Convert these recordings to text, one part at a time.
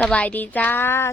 สบายดีจ้า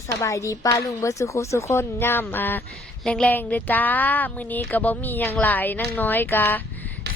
สบายดีป้าลุงเบิร์สุขุสุคนย่ำอ่าแรงๆเด้อจ้า มือนี้ก็บ่มีหยังหลายนั่งน้อยกะ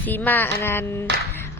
สีมาอันนั้น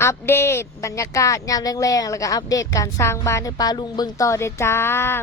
อัปเดตบรรยากาศยามแรงๆแล้วก็อัปเดตการสร้างบ้านให้ป้าลุงเบิ่งต่อเด้จ้า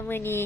มือนี้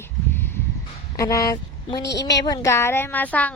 อันนั้นมือนี้อีเมลเพิ่นก็ได้มาสร้าง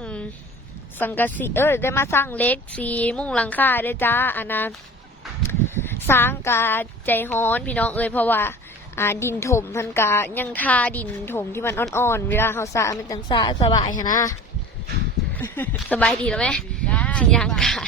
สังกะสีเอ้ยได้มาสร้างเล็กสีมุ่งหลังคาเด้จ้าอันนั้นสร้างกาใจฮ้อนพี่น้องเอ้ยเพราะว่า อ่าดินถมมันกะยังทาดินถมที่มันอ่อนๆเวลาเขาสระมันจังสระสบายหั้นนะ สบายดีแล้วไหมสิยังกะ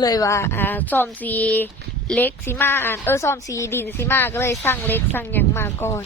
เลยว่าอ่าซ่อมสีเล็กสีมาอ่านเออซ่อมสีดินสีมาก็เลยสั่งเล็กสั่งหยังมาก่อน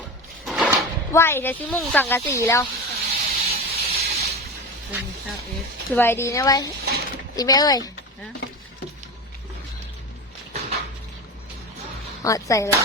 ไหวแต่สิมุ่งสั่งกะสีแล้วสบายดีนะไว้ยอีเมเอ้ย หอดใส่เลย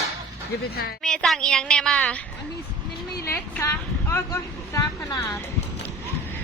อย่าไปทายเมสั่งอีหยังแน่มา อันนี้มันไม่เล็กซะโอ้ยก็ซาขนาด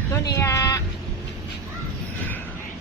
ตัวเนี้ย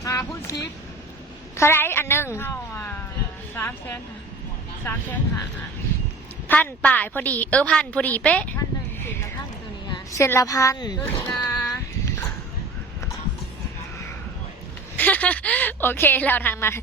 หาพุ่นชิปเท่าไรอันหนึ่งเข้าอะสามแสนสามแสนหาพันป่ายพอดี เออพันพอดีเป๊ะท่านหนึ่งสิบละท่านตัวเนี้ยเส้นละพัน ตัวนี้นะโอเคแล้วทางนั้น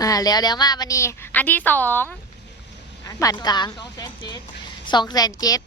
อ่าแล้วแล้วมาวันนี้ อันที่สองอัปานกลางสองแสนเจ็ดสองแสนเจ็ด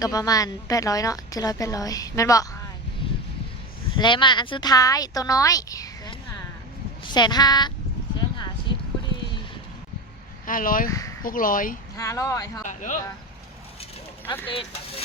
ก็ประมาณแปดร้อยเนาะเจ็ดร้อยแปดร้อยแมันบอกใช่แล้วมาอันสุดท้ายตัวน้อยแสนหาแสนห้าแสนหาชิปพอดีห้าร้อยหกร้อยห้าร้อยครับอัปเดต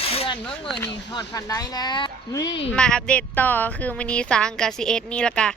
เพื่อนเมื่อเมื่อนี่หอดพันได้แล้วนี่มาอัปเดตต่อคือวันนี้สร้างกับซีเอสนี่ละกะ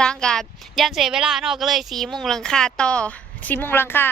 สร้างกับยันเสียเวลาเนาะก็เลยสีมุงหลังคาต่อ สีมุงหลังคา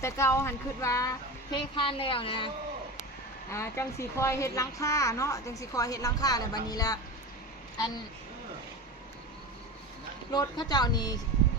แต่เก่าหันคิดว่าเทคานแล้วนะอ่าจังสีคอยเฮ็ดหลังคาเนาะจังสีคอยเฮ็ดหลังคาแล้วบัดนี้ละอันรถเขาเจ้านี่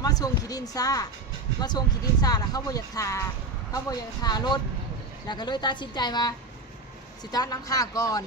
มาส่งขีดินซ่ามาส่งขีดินซ่าแล้วเขาบ่อยากทาเขาบ่อยากทารถ แล้วก็เลยตัดสินใจว่าสิตัดหลังคาก่อน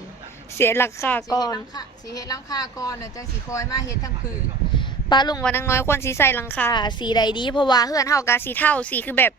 เสียหลังคาสิก่เฮ็อดนหลังคาสิเฮ็ดหลังคาก่อนแล้วจังสิคอยมาเฮ็ดทั้งคืนป้าลุงว่านังน้อยควรสีใส่หลังคาสีใดดี เพราะว่าเฮือนเฮากะสีเท่าสีคือแบบ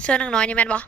เสื้อนังน้อยนี่แม่นบ่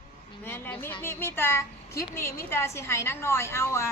แม่นแล้วมีมีมีแต่คลิปนี้มีแต่สิให้นักหน่อยเอาอ่า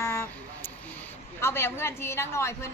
เอาแบบเพื่อนที่นักหน่อยเพิ่น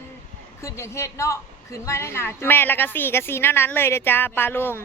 ขึ้นอย่างเฮ็ดเนาะขึ้นไว้ในหน้าจอแม่และกะสีกะสีเท่านั้นเลยเด้อจ้าป้าลุง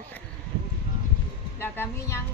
แล้วก็มีหยัง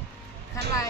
คันว่า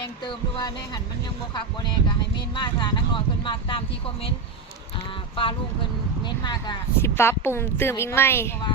แต่งเติมหรือว่าในหันมันยังบ่คักบ่แน่ก็ให้เม้นมาถ้านักหน่อยเพิ่นมากตามที่คอมเมนต์อ่าป้าลุงเพิ่นเม้นมากอะสิปรับปรุงเติมอีกไหมเพราะว่า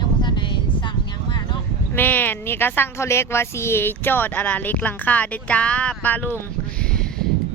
ยังบ่ทันได้สั่งหยังมาเนาะแม่นนี่ก็สั่งเท่าเล็กว่าสีจอดอะไรเล็กหลังคาเด้อจ้าป้าลุง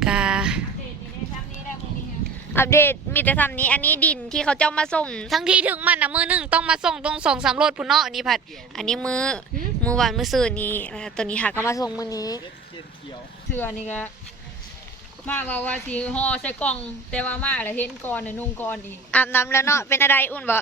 ก อัปเดตมีแต่ทำนี้ อันนี้ดินที่เขาเจ้ามาส่ง ทั้งที่ถึงมันนะมือหนึ่งต้องมาส่งตรงสองสามรถพุ่นเนาะอันนี้ผัด อันนี้มือมือวันมือซื่อนี้แล้วตัวนี้หาก็มาส่งมือนี้เสื้อนี่ก็มาว่าว่าสิห่อใส่กล่อง แต่ว่ามาแล้วเห็นก่อนน่ะนุ่งก่อนอีกอาบน้ำแล้วเนาะเป็นอะไรอุ่นบ่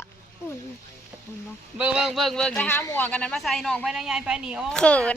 เบิ้งเบิ้งเบิ้งเบิ้งไปนี่หาหมวกกันนั้นมาใส่น้องไปนะยายไปนี่โอ้เขิน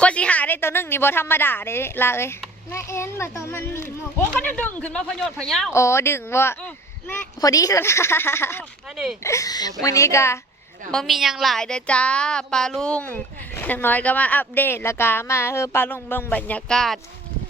กว่าสิหาได้ตัวหนึ่งนี่บ่ธรรมดาเด้ละเอ้ย แม่เอ็นแบบตอนมันมีหมวกโอ้เขาจะดึงขึ้นมาพยศพะเยาโอ้ดึงว่าอื้อแม่พอดีสุดนั่นดิวันนี้ก็บ่มีหยังหลายเด้อจ้าปลาลุงอย่างน้อยก็มาอัปเดตแล้วก็มาเฮอปลาลุงเบิ่งบรรยากาศ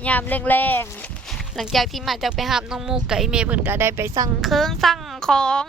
ยามแรงๆหลังจากที่มาจากไปหับน้องมูกกับอีเมย์เพิ่นก็ได้ไปสั่งเครื่องสั่งของ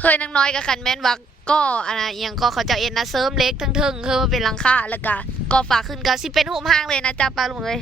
เฮ้ยนางน้อยก็คันแม่นว่าก็อันน่ะอหยังก็เขาจะเอ็นนะเสริมเล็กทั้งทึงคือว่าเป็นหลังคาแล้วก็ก็ฝากขึ้นก็สิเป็นหูปห้างเลยนะจ๊ะปลาลุงเอ้ย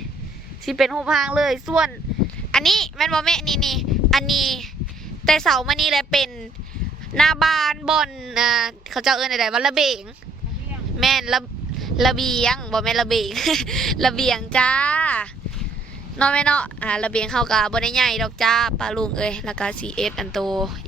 สิเป็นหูปห้างเลย ส่วน อันนี้แม่นบ่แม่นี่นี่อันนี้ แต่เสามานี่แหละเป็นหน้าบ้านบนอ่าเขาจะเอิ้นอะไรว่าระเบียงแม่นระระเบียงบ่แม่ระเบียงระเบียงจ้านาะแม่เนาะอ่าระเบียงเฮาก็บ่ได้ใหญ่ดอกจ้าปลาลุงเอ้ยแล้วก็ CS อันโต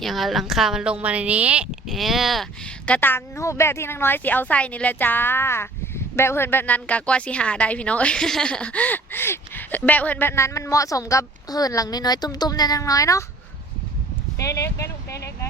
อย่างหลังคามันลงมาในนี้ เออก็ตามรูปแบบที่นางน้อยสิเอาใส่นี่แหละจ้า แบบเพิ่นแบบนั้นก็กว่าสิหาได้พี่น้องเอ้ยแบบเพิ่นแบบนั้นมันเหมาะสมกับเฮินหลังน้อยๆตุ้มๆในนางน้อยเนาะเตเล็กได้ลูกเตเล็กได้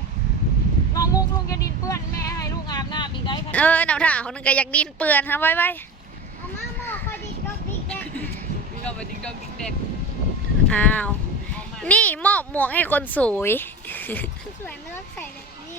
น้องมุกลูกจะดินเปื้อนแม่ให้ลูกอาบน้ำอีกได้ค่ะเออหนาวถ่าคนนึงก็อยากดินเปื้อนฮะไว้ไว้เอามาหมวกคอยดิกดอกดิกแดกนี่ก็ไปดิ้งดองดิ้งเด็กอ้าว นี่มอบหมวกให้คนสวย สวยไม่ต้องใส่แบบนี้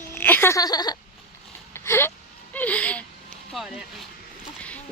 พ่อเนี่ย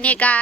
นี่ก็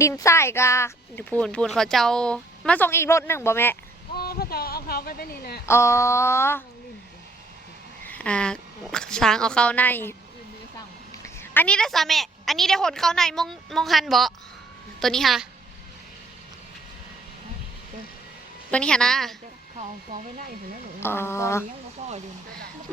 ดินทรายกะเดี๋ยวพูนพูนเขาเจ้า มาส่งอีกรถหนึ่งบ่แม่อ๋อพระเจ้าเอาเขาไปได้นี่แหละอ๋ออ่าช้างเอาเข้าใน อันนี้ได้สามแม่ อันนี้ได้หดเข้าในมองมองหันบ่ตัวนี้ค่ะ ตัวนี้ค่ะนะเขาฟองไว้ได้ถึงแล้วหนูอ๋อตอนนี้ยังบ่พออยู่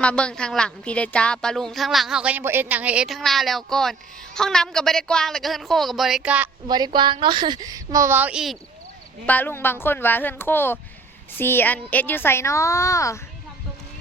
มาเบิ่งทางหลังพี่เดอจ้าปลาลุงทางหลังเขาก็ยังบ่เอ็ดหยังให้เอ็ดทางหน้าแล้วก่อน ห้องน้ำก็บ่ได้กว้างแล้วก็เฮือนโคก็บ่ได้กะบ่ได้กว้างเนาะมาเว้าอีกปลาลุงบางคนว่าเฮือนโคสีอันเอ็ดอยู่ไสเนาะทำตรงนี้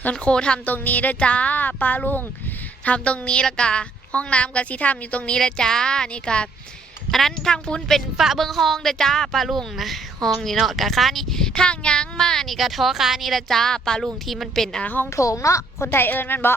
เฮือนโคทำตรงนี้เด้จ้าปลาลุงทำตรงนี้ล้วก็ห้องน้ำก็สิทำอยู่ตรงนี้ละจ้านี่ก็ อันนั้นทางพุ้นเป็นฝาเบิ่งห้องเด้อจ้าปลาลุงนะห้องนี่เนาะกะค่านี่ทางย้างมานี่ก็ทอค่านี่ละจ้าปลาลุงที่มันเป็นอ่าห้องโถงเนาะคนไทยเอิ้นแมันบ่อ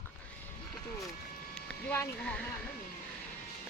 ยู่ว่านี่ก็ห้องน้ำนั่นเอง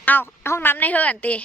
เอาห้องน้ำในเฮือนติ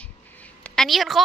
อันนี้คันโค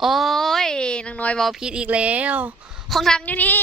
โอ้ยนางน้อยเวอลพีดอีกแล้ว ห้องน้ำอยู่นี่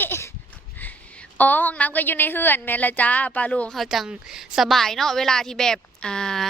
อ๋อห้องน้ำก็อยู่ในเฮือนแม่นละจ้าปลาลุงเขาจังสบายเนาะเวลาที่แบบอ่า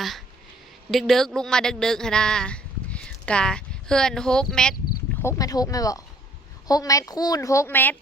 ดึกๆลุกมาดึกๆหนนะ กะเฮือนหกเมตรหกเมตรหกไหม่บอกหกเมตรคูณหกเมตร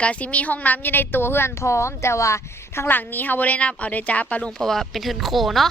กะสิมีห้องน้ำอยู่ในตัวเฮือนพร้อม แต่ว่าทางหลังนี้เขาบ่ได้นับเอาได้จ้าปลาลุงเพราะว่าเป็นเทินโคเนาะ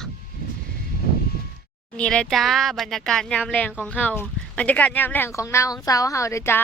นี่เลยจ้าบรรยากาศยามแรงของเฮาบรรยากาศยามแรงของหน้าของเซาเฮาเด้อจ้า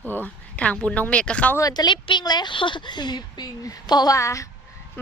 โอ้ทางปุ่นน้องเมฆกับเขาเฮินจะรีบปิ้งเลยสลิปปิ้งเพราะว่า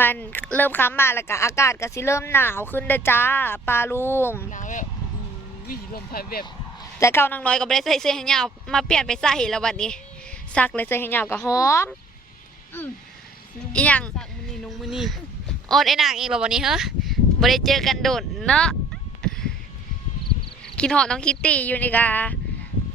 มันเริ่มค้ำมาแล้วก็อากาศก็สิเริ่มหนาวขึ้นเด้อจ้าปลาลุงหนาว แบบอืมวิลมพัดแบบแต่เก่านางน้อยก็ไม่ได้ใส่เสื้อแขนยาวมาเปลี่ยนไปใส่แล้ววันนี้ซักเลยเสื้อแขนยาวก็หอมอีหยังสักมือนี่นุงมือนี่ออนไอ้นางอีกแล้ววันนี้เฮ้อบ่ได้เจอกันโดดเนาะคิดฮอดน้องคิตตี้อยู่นี่กา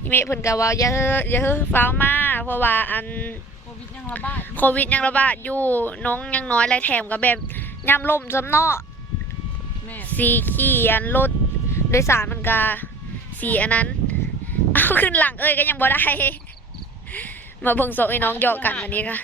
อีเมฆเพิ่นก็ว่าอย่าเฮ้ออย่าเฮ้อฟ้าวมาเพราะว่าอันโควิดยังระบาดโควิดยังระบาดอยู่น้องยังน้อยและแถมก็แบบยามล่มซำเนาะแม่สีขี่อันรถ โดยสารมันก็สีอันนั้น เอาขึ้นหลังเอ้ยก็ยังบ่ได้ มาเบิ่งโซไอ้น้องหยอกกันวันนี้ค่ะ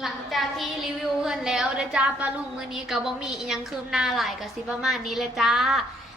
หลังจากที่รีวิวเพื่อนแล้วเด้อจ้าปลาลุงมื้อนี้ก็บ่มีอีหยังคืบหน้าหลายก็สิประมาณนี้เลยจ้า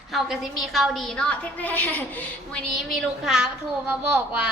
เฮาก็สิมีข่าวดีเนาะแท้ๆมื้อนี้มีลูกค้าโทรมาบอกว่า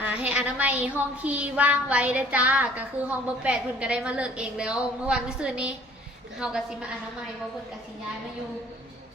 อ่าให้อนามัยห้องที่ว่างไว้เด้อจ้า ก็คือห้องเบอร์แปดเพิ่นก็ได้มาเลิกเองแล้ว เมื่อวานเมื่อคืนนี้เฮาก็สิมาอนามัยบ่เพิ่นก็สิย้ายมาอยู่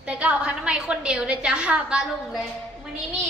แต่ก็เอาอนามัยคนเดียวเด้อจ้าปลาลุงเลยมื้อนี้มี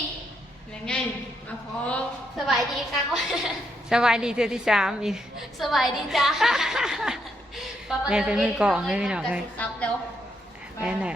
ยังไงมาพอสบายดีอีกครั้งสบายดีเธอที่สามอีก สบายดีจ้าแม่เป็นมือกลองเลยพี่น้องเอ้ยครับเดี๋ยวแน่แน่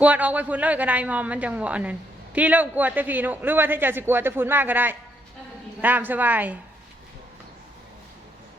กวดออกไปพุ่นเลยก็ได้มอมมันจังหวะนั้นพี่เริ่มกวดแต่พี่นุหรือว่าถ้าจะสิกวดแต่พุ่นมากก็ได้ ตามสบาย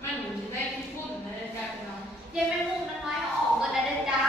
มันอยู่ในที่พุ่นนะจ๊ะพี่น้องเยังไม่มุ่งน้อยๆเอาออกหมดแล้วเด้อจ้า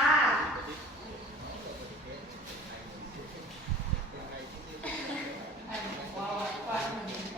ว่าว่าว่า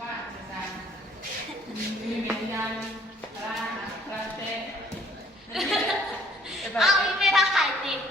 ว่าจะสั่งมี เมนยันปลาปลาเต้เอาอีกไม่ได้ถ่ายติด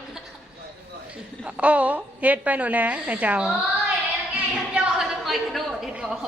โอ้เฮ็ดไปโหลดแล้วแต่เจ้าโอ้ยยังไงทันยอดน้อยกระโดดเห็นบอก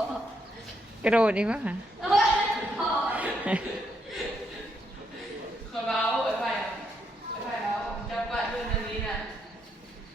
กระโดดดีกว่า โอ้ยพอ ขอเบาไอ้ไปไอ้ไปแล้วจับว่าเรื่องนี้นะ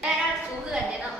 ได้ได้สูเหือนเดี๋ยวเนาะ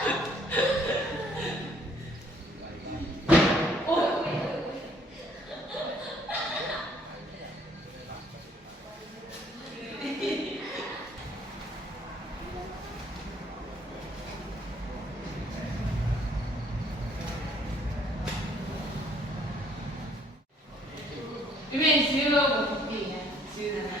พี่เมย์ซื้อโลกคิตตี้นะซื้อนะนะ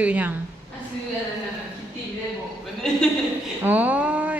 ชื่อหยังซื้ออะไรนะคิตตี้ได้บอกแบบนี้โอ้ย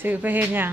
ซื้อไปเฮ็ดหยัง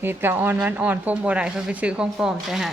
เฮ็ดกับอ่อนวันอ่อนพรมบ่ได้เพิ่นไปซื้อของปลอมใส่ให้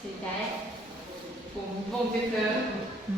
สีแดงผมผมจะเจอ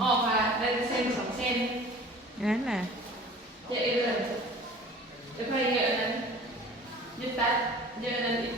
ออกมาได้เส้นสองเส้นงั้นน่ะเยอะเลยจะไปเยอะนั้น ยึดตัดเยอะนั้นอีก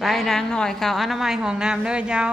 ไปนางหน่อยเขาอนามัยห้องน้ำเลยเจ้า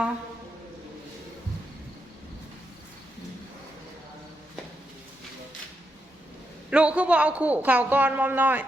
ลูกคือบ่เอาขู่เขาก่อนมอมน้อย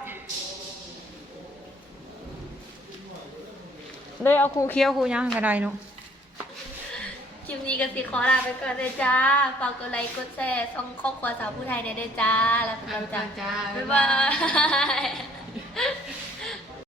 เลยเอาขู่เคี้ยวขู่หยังก็ได้เนาะคลิปนี้ก็สิขอลาไปก่อนเลยจ้า ฝากกดไลค์กดแชร์ช่องครอบครัวสาวผู้ไทยในเด้อจ้า แล้วพบกันจ้าจ้า บ๊ายบาย